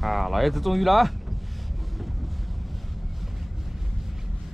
啊，老爷子中鱼了啊！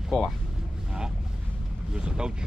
过吧。啊，又是刀具，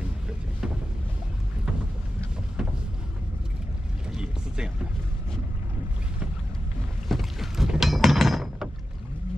也是这样的。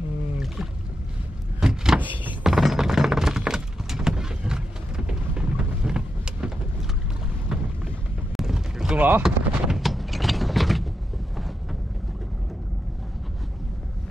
嗯。中了啊！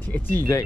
铁鸡在。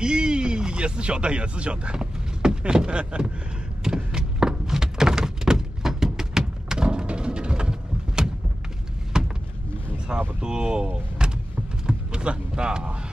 咦，也是小的，也是小的。差不多，不是很大。啊。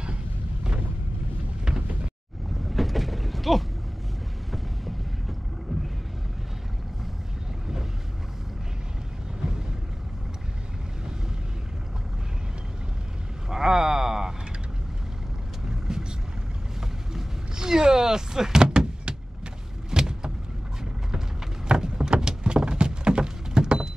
啊！Yes。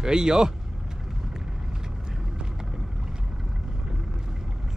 可以哦。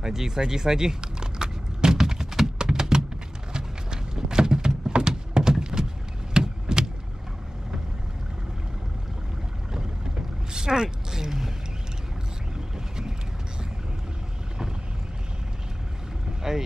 三斤，三斤，三斤。嗯。哎。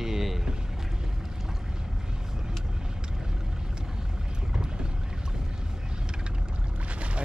哎。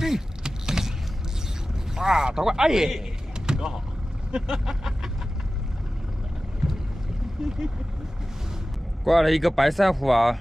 嗯。啊，大快！哎，刚好。挂了一个白珊瑚啊，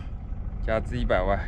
价值一百万。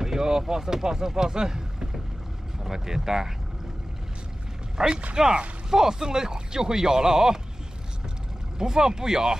哎呦，放生，放生，放生！他妈点大！哎呀，放生了就会咬了哦，不放不咬。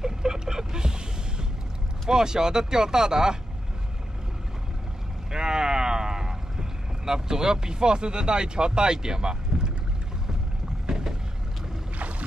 放小的钓大的啊！啊，那总要比放生的那一条大一点嘛。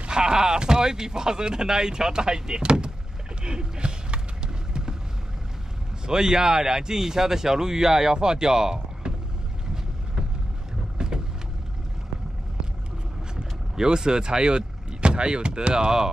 哈哈，稍微比放生的那一条大一点。所以啊，两斤以下的小鲈鱼啊要放掉，有舍才有才有得哦。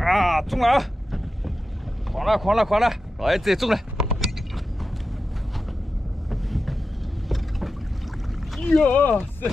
啊，中了啊！狂了，狂了，狂了！老爷子也中了。呀塞！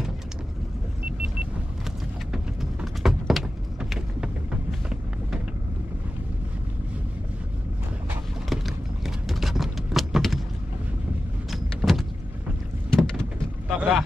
大不大？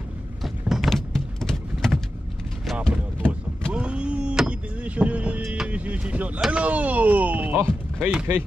大不了多少。哦，一点小小小小小小来喽！好，可以可以。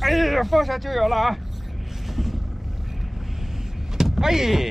哎呀，放下就有了啊！哎！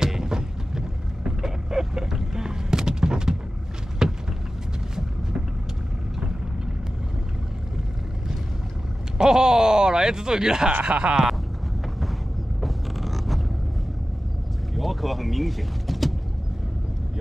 哦，老爷子中鱼了，哈哈！咬口很明显，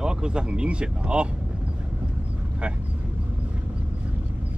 咬口是很明显的啊！看，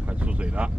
快出水了。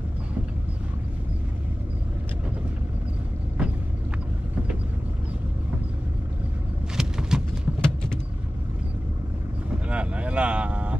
来了来了！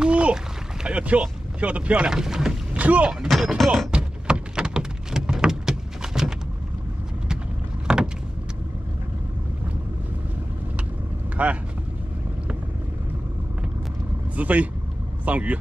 哦，还要跳，跳的漂亮，跳，你别跳。看，直飞上鱼，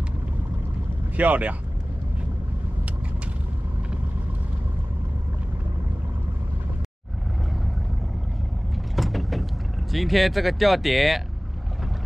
漂亮。今天这个钓点，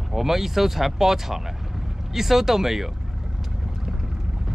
我们一艘船包场了，一艘都没有，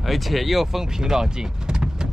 而且又风平浪静，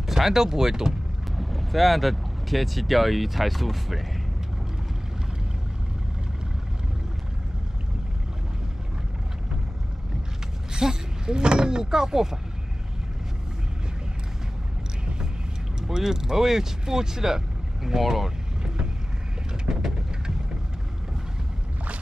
船都不会动。这样的天气钓鱼才舒服嘞。啊哦，刚过分！我又没会去拨起来，我了。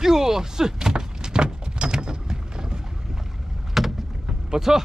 哟，是，不错。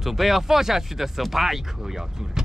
准备要放下去的时候，啪一口咬住了。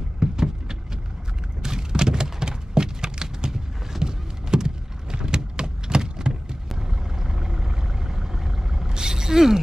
嗯。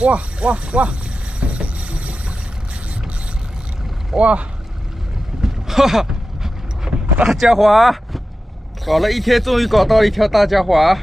哇哇哇！哇！哈哈，大家伙，搞了一天，终于搞到一条大家伙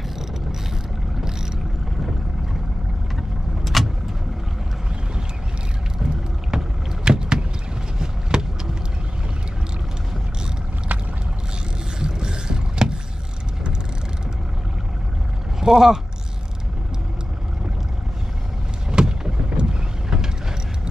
哇！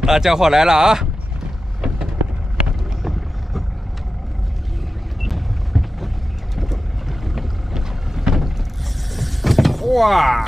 大家伙来了啊！哇！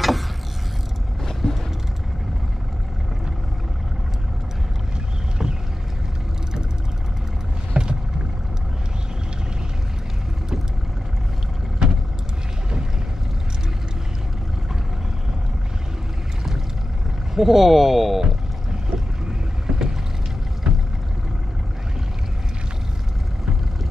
嚯！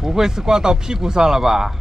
不会是挂到屁股上了吧？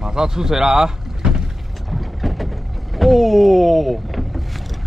马上出水了啊！哦，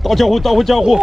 大家伙，大伙家伙！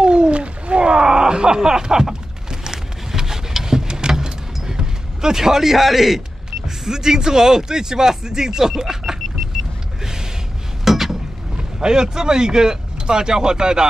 哇！这条厉害嘞，十斤重哦，最起码十斤重。还有这么一个大家伙在的，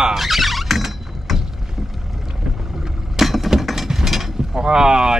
哇！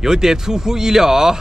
有点出乎意料啊！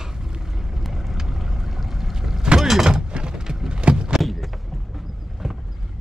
哎呦，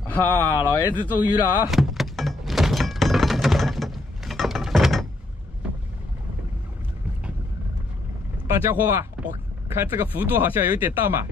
哈，老爷子中鱼了啊！大家伙吧，我看这个幅度好像有点大嘛。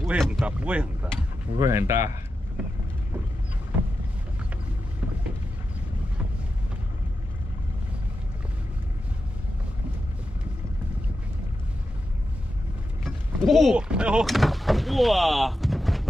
不会很大，不会很大，不会很大。哦，还好，哇，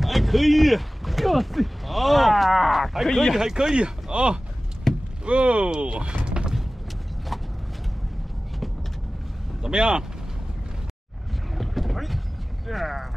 还可以，哇塞，啊，还可以，还可以，啊，哦，么样？哎呀，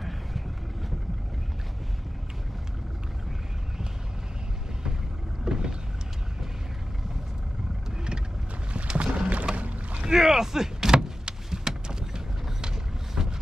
哇塞！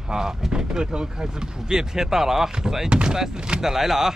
好，个头开始普遍偏大了啊，三三四斤的来了啊！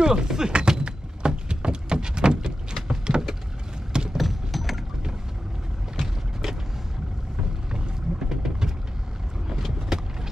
哇塞！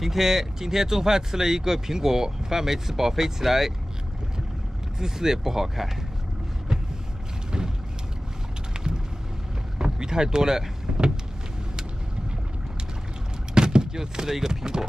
今天今天中饭吃了一个苹果，饭没吃饱，飞起来姿势也不好看。鱼太多了，就吃了一个苹果。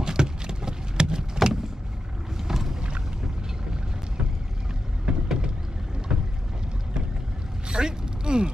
哎，嗯。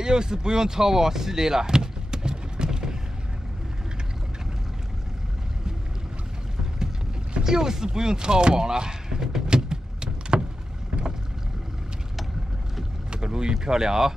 又是不用抄网系列了。又是不用抄网了。这个鲈鱼漂亮啊！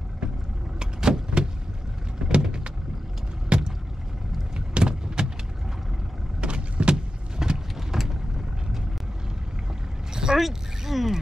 哎，嗯。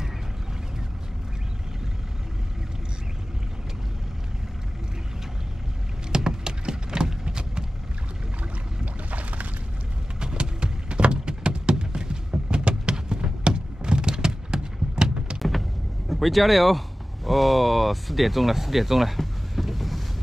回家了哦，哦，四点钟了，四点钟了，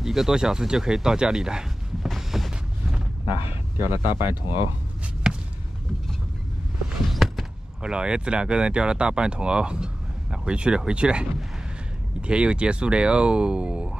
一个多小时就可以到家里了。那钓了大半桶哦，和老爷子两个人钓了大半桶哦。那回去了，回去了，一天又结束了哦，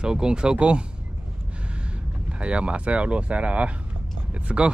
收工收工，太阳马上要落山了啊，Let's go，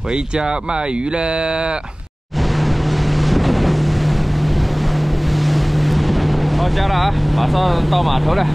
回家卖鱼了。到家了啊，马上到码头了。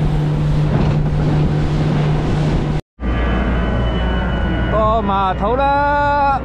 到码头了，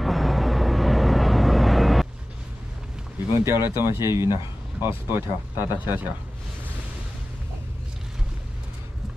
一共钓了这么些鱼呢，二十多条，大大小小。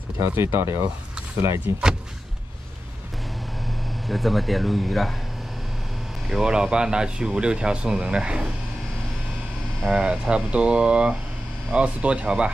这条最大的哦，十来斤。就这么点鲈鱼了，给我老爸拿去五六条送人了。哎，差不多。二十多条吧，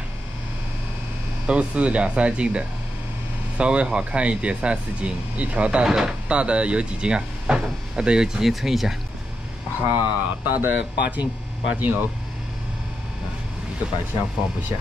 都是两三斤的，稍微好看一点三四斤，一条大的大的有几斤啊？大的有几斤？称一下，哈，大的八斤，八斤哦，一个板箱放不下。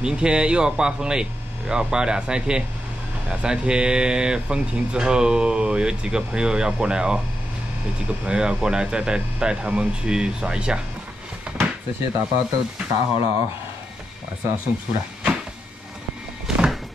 明天又要刮风嘞，要刮两三天，两三天风停之后，有几个朋友要过来哦，有几个朋友要过来，再带带他们去耍一下。这些打包都打好了啊，晚上送出来，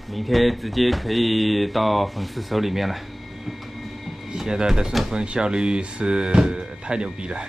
明天直接可以到粉丝手里面了。现在的顺丰效率是太牛逼了，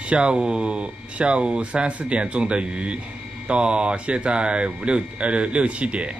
下午下午三四点钟的鱼，到现在五六呃六七点，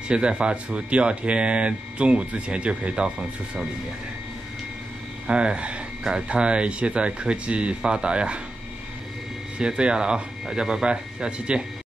现在发出，第二天中午之前就可以到粉丝手里面。哎，感叹现在科技发达呀！先这样了啊，大家拜拜，下期见。